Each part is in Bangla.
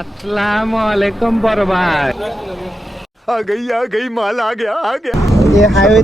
আসসালামু আলাইকুম বড় আ গই আ গই মাল আ গয়া আ গয়া। এই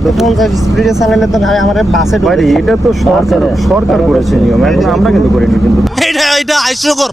স্পিডে চালালে তো ভাই আমাদের বাসে ঢুকে ভাই এটা তো সরকার সরকার করেছে নিয়ম এখন আমরা কিন্তু করিনি কিন্তু। এটা এটা আইসকর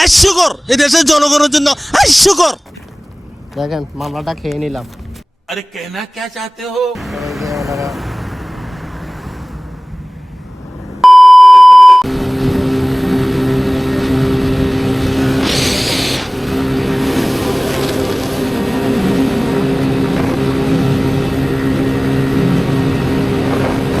আইসকর এই দেশের জনগণের জন্য আইসকর দেখেন মামলাটা খেয়ে নিলাম। আরে কেনা কে চাতে হো?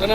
এই যে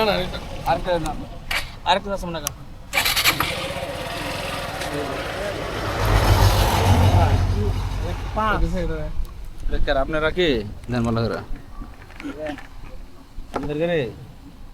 ওনারা আপনারা কি ধর্মলাহরা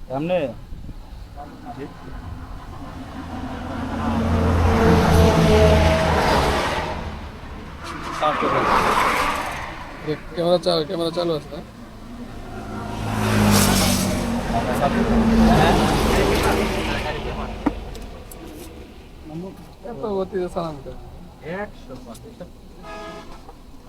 সামনে ক্যামেরা চালু ক্যামেরা চালু আছে না? এত গতিতে চালান কেন?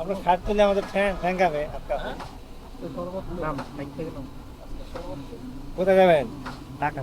আপনার শার্ট তুলে আমাদের ফ্যাঙ্কাবে কোথায় যাবেন ঢাকা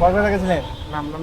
কবে গেছিলেন নাম নাম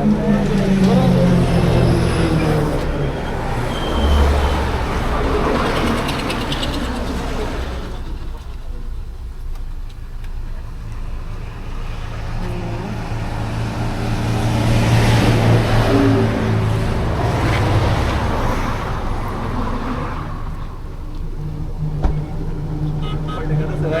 এই যে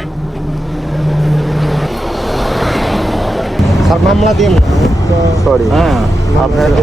স্যার মামলা দিয়ে সরি হ্যাঁ।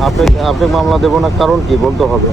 আপনি আপনি মামলা দেবো না কারণ কি বলতে হবে?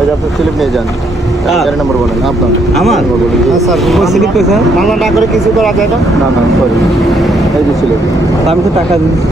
এই যে আপনি স্লিপ নিয়ে যান। চার নম্বর বলেন আপনার। আমার? হ্যাঁ, স্যার স্লিপ কইছে মামলা না করে কিছু করা যায় না? না না সরি এই যে স্লিপ। আমি তো টাকা দিচ্ছি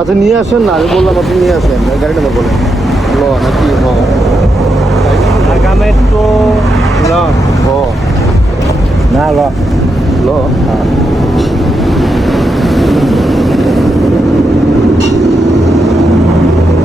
আচ্ছা নিয়ে আসেন না আমি বললাম আপনি নিয়ে আসেন। গাড়ি নম্বর বলেন। ল নাকি হ? আগামে তো হ। না ল ল হ্যাঁ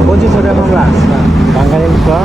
পঁচিশ টাকা মামলা বাঙালি টাকা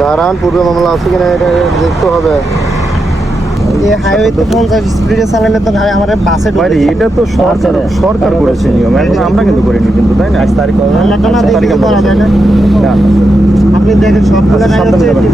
দাঁড়ান পূর্বে মামলা আছে কিনা এটা দেখতে হবে এই হাইওয়েতে পঞ্চাশ স্পিডে চালালে তো ভাই আমার বাসে ভাই এটা তো সরকার সরকার করেছে নিয়ম এখন আমরা কিন্তু করিনি কিন্তু তাই না আজ তারিখ করা যায় না। আপনি দেখেন সবগুলো আচ্ছা, গাড়ি হচ্ছে সাবধানে যাবেন।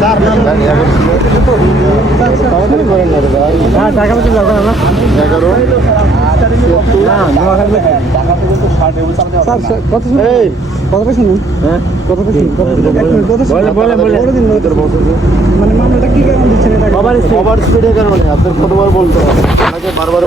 স্যার গাড়ি এগারো ছিল। তাড়াতাড়ি করেন না রে ভাই। হ্যাঁ টাকা পয়সা দরকার না এগারো। এই শুনুন কত পয়সা বলে বলে বলে ভিতরে বসো যে। মানে মামলাটা কি কারণ দিচ্ছেন এটা ওভার স্পিডের কারণে আপনার কতবার বলতে হবে আপনাকে বারবার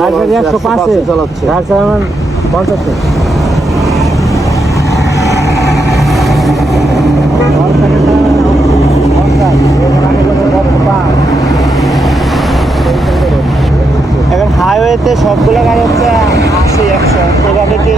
হাইওয়েতে সবগুলো গাড়ি হচ্ছে আশি একশো। এভাবে কি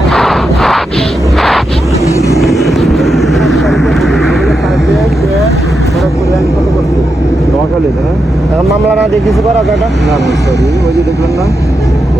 মামলা না দিয়ে কিছু করা না? না না সরি ওই যে দেখলেন না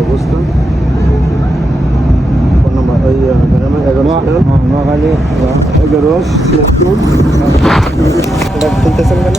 অবস্থা। ফোন নাম্বার ওই এগারো নোয়াখালী এগারো এটা খুলতেছেন কেন?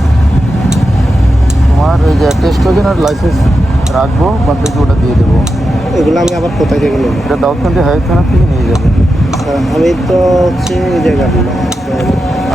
তোমার ওই যে টেস্ট ওজন আর লাইসেন্স রাখব বাদ বাকি ওটা দিয়ে দেবো। এগুলো আমি আবার কোথায় থেকে নেব? এটা দাউদকান্দি হাইওয়ে থানা থেকে নিয়ে যাবে। আমি তো হচ্ছে এই জায়গায়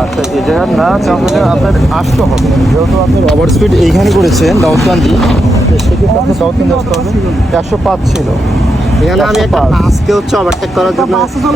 আচ্ছা এই জায়গার না তাহলে আপনার আসতে হবে। যেহেতু আপনি ওভার স্পিড এইখানে করেছেন দাউদকান্দি সেক্ষেত্রে আপনার দাউদকান্দি আসতে হবে। একশো পাঁচ ছিল। এখানে আমি একটা 105 পাঁচকে হচ্ছে ওভারটেক করার জন্য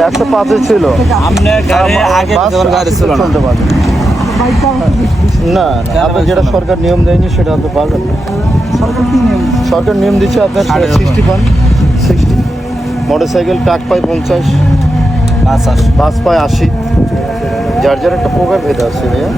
একশো পাঁচে ছিল। আপনার গাড়ি আগে গাড়ি ছিল না। চলতে পারবে। না না আপনি যেটা সরকার নিয়ম দেয়নি সেটা আপনি পারবেন না। সরকার নিয়ম দিচ্ছে আপনার সিক্সটি পান সিক্সটি মোটর সাইকেল ট্রাক পায় পঞ্চাশ। বাস পায় আশি। যার যার একটা প্রকার ভেদ আছে ভাইয়া।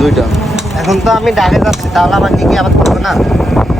দুইটা। এখন তো আমি ঢাকা যাচ্ছি তাহলে আমাকে কি আবার করব না?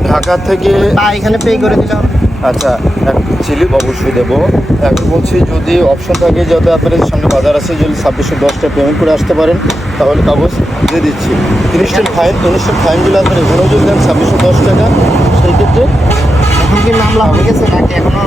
ঢাকা থেকে এখানে পে করে দিলাম আচ্ছা এক চিলি অবশ্যই দেবো। এখন বলছি যদি অপশন থাকে যাতে আপনাদের সামনে বাজার আছে যদি ছাব্বিশশো দশটা পেমেন্ট করে আসতে পারেন তাহলে কাগজ দিয়ে দিচ্ছি। তিরিশটা ফাইন তিরিশটা ফাইন যদি আপনার এখানেও যদি দেন ছাব্বিশশো দশ টাকা সেই ক্ষেত্রে এখন কি মামলা হয়ে গেছে নাকি এখনও?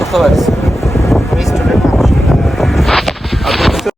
করতে পারছি।